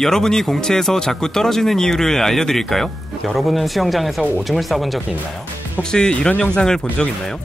여러분이 공채에서 자꾸 떨어지는 이유를 알려드릴까요? 여러분은 수영장에서 오줌을 싸본 적이 있나요? 혹시 이런 영상을 본 적 있나요?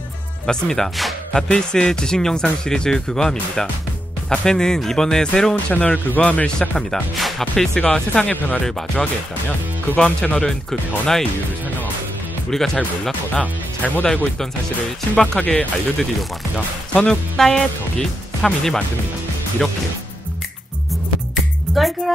맞습니다. 다페이스의 지식 영상 시리즈 그거함입니다. 다페는 이번에 새로운 채널 그거함을 시작합니다. 다페이스가 세상의 변화를 마주하게 했다면 그거함 채널은 그 변화의 이유를 설명하고 우리가 잘 몰랐거나 잘못 알고 있던 사실을 신박하게 알려드리려고 합니다. 선욱, 나의 덕이 3인이 만듭니다. 이렇게요. 널 그래.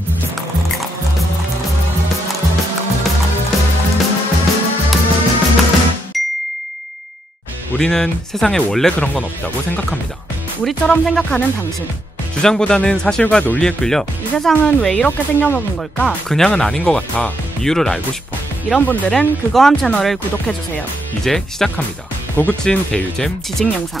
우리는 세상에 원래 그런 건 없다고 생각합니다. 우리처럼 생각하는 당신. 주장보다는 사실과 논리에 끌려 이 세상은 왜 이렇게 생겨먹은 걸까? 그냥은 아닌 것 같아 이유를 알고 싶어. 이런 분들은 그거함 채널을 구독해주세요. 이제 시작합니다. 고급진 대유잼 지식 영상.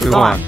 그거함.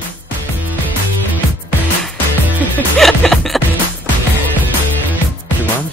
그거함,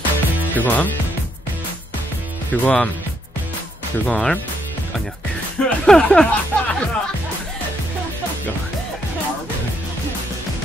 그거함, 그거함, 그거함, 아니야.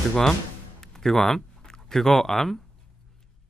그거함, 그거함, 그거함.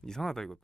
이상하다 이거.